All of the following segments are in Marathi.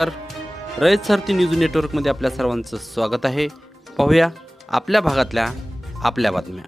तर रयत सारथी न्यूज नेटवर्कमध्ये आपल्या सर्वांचं स्वागत आहे. पाहूया आपल्या भागातल्या आपल्या बातम्या.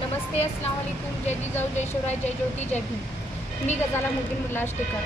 नमस्ते अस्सलाम वालेकुम जय जिजाऊ जय शिवराय जय ज्योती जय भीम. मी गजाला मुबीन मुल्ला टेकर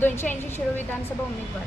दोनशे ऐंशी शिरो विधानसभा उमेदवार.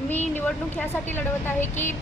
मी निवडणूक ह्यासाठी लढवत आहे की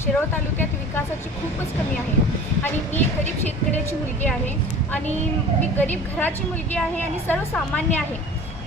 शिरोळ तालुक्यात विकासाची खूपच कमी आहे आणि मी एक गरीब शेतकऱ्याची मुलगी आहे आणि मी गरीब घराची मुलगी आहे आणि सर्वसामान्य आहे.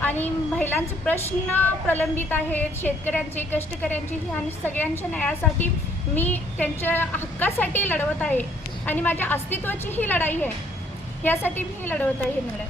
आणि महिलांचे प्रश्न प्रलंबित आहेत शेतकऱ्यांचे कष्टकऱ्यांचे आणि सगळ्यांच्या न्यायासाठी मी त्यांच्या हक्कासाठी लढवत आहे. आणि माझ्या अस्तित्वाची ही लढाई आहे. यासाठी मी लढवत आहे मॅडम.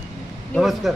लढाई नमस्कार.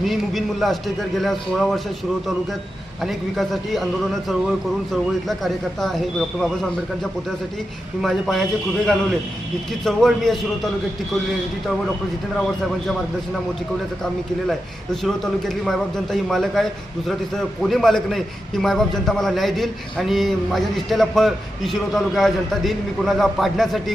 मी मुबीन मुल्ला आष्टेकर गेल्या सोळा वर्षात शिरोळ तालुक्यात अनेक विकासासाठी आंदोलनं चळवळ करून चळवळीतला कार्यकर्ता आहे. डॉक्टर बाबासाहेब आंबेडकरांच्या पुतळ्यासाठी मी माझे पायाचे खुबे घालवले. इतकी चळवळ मी या शिरोळ तालुक्यात टिकवली आहे. ती चळवळ डॉक्टर जितेंद्र आव्हाड साहेबांच्या मार्गदर्शनामुळे टिकवण्याचं काम मी केलेलं आहे. तर शिरोळ तालुक्यातली मायबाप जनता ही मालक आहे. दुसरं तिसरं कोणी मालक नाही. ही मायबाप जनता मला न्याय देईल आणि माझ्या निष्ठेला फळ ही शिरोळ तालुका जनता देईल. मी कुणाला पाडण्यासाठी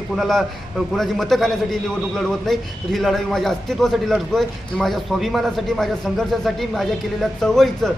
कुणाला कुणाची मतं खाण्यासाठी निवडणूक लढवत नाही. तर ही लढाई माझ्या अस्तित्वासाठी लढतोय. आहे माझ्या स्वाभिमानासाठी माझ्या संघर्षासाठी माझ्या केलेल्या चळवळीचं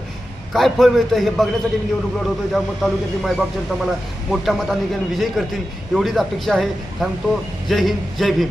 काय फळ मिळतं हे बघण्यासाठी मी निवडणूक लढवतो त्यामुळे तालुक्यातली मायबाप जनता मला मोठ्या मताने विजयी करतील एवढीच अपेक्षा आहे. सांगतो जय हिंद जय भीम.